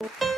you